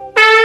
you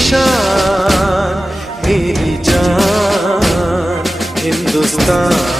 मेरी शान मेरी जान हिंदुस्तान।